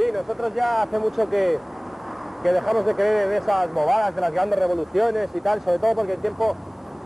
Sí, nosotros ya hace mucho que, que dejamos de creer en esas bobadas de las grandes revoluciones y tal, sobre todo porque el tiempo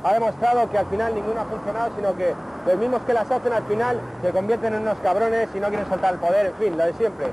ha demostrado que al final ninguna ha funcionado, sino que los mismos que las hacen al final se convierten en unos cabrones y no quieren soltar el poder, en fin, lo de siempre.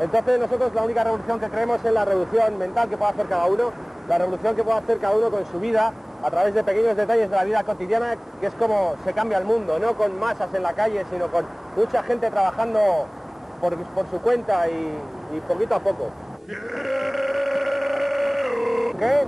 Entonces nosotros la única revolución que creemos es la revolución mental que puede hacer cada uno, la revolución que puede hacer cada uno con su vida, a través de pequeños detalles de la vida cotidiana, que es como se cambia el mundo, no con masas en la calle, sino con mucha gente trabajando por, por su cuenta y, y poquito a poco. ¿Qué?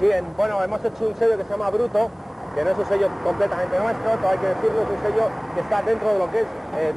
Sí, en- bueno, hemos hecho un sello que se llama Bruto, que no es un sello completamente nuestro, todo hay que decirlo, es un sello que está dentro de lo que es eh.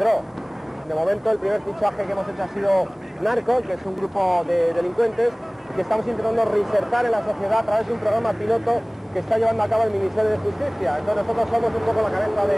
De momento el primer fichaje que hemos hecho ha sido Narco, que es un grupo de delincuentes que estamos intentando reinsertar en la sociedad a través de un programa piloto que está llevando a cabo el Ministerio de Justicia. Entonces nosotros somos un poco la cabeza de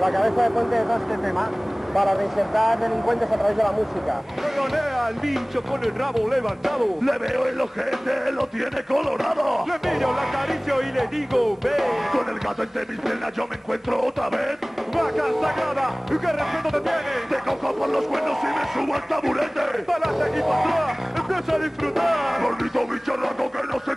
la cabeza de puente de todo este tema para reinsertar delincuentes a través de la música. Regané al bicho con el rabo levantado. Le veo el ojete, lo tiene colorado. Le miro, la acaricio y le digo, ven. Con el gato entre mis piernas yo me encuentro otra vez. Vaca sagrada, ¿qué respeto te tiene? Te cojo por los cuernos y me subo al taburete. Para y para atrás, empieza a disfrutar. Maldito bicharraco que no se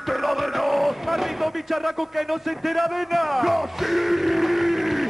bicharraco que no se entera de nada. ¡Así!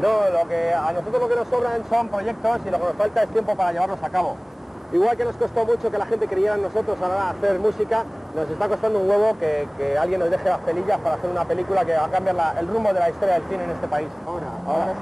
No, lo que a nosotros lo que nos sobran son proyectos y lo que nos falta es tiempo para llevarlos a cabo. Igual que nos costó mucho que la gente creyera en nosotros a la hora de hacer música, nos está costando un huevo que, que alguien nos deje las pelillas para hacer una película que va a cambiar la- el rumbo de la historia del cine en este país. Ahora, ahora.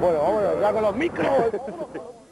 bueno, vámonos ya con los micros.